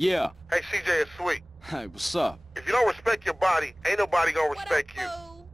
Yeah. Hey, CJ, it's Sweet. Hey, what's up? If you don't respect your body, ain't nobody gonna respect you.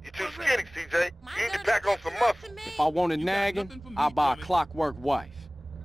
You're too skinny, CJ. You need to pack on some muscle. If I wanted nagging, I'll buy a clockwork wife.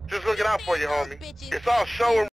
Just looking out for you, homie. It's all show and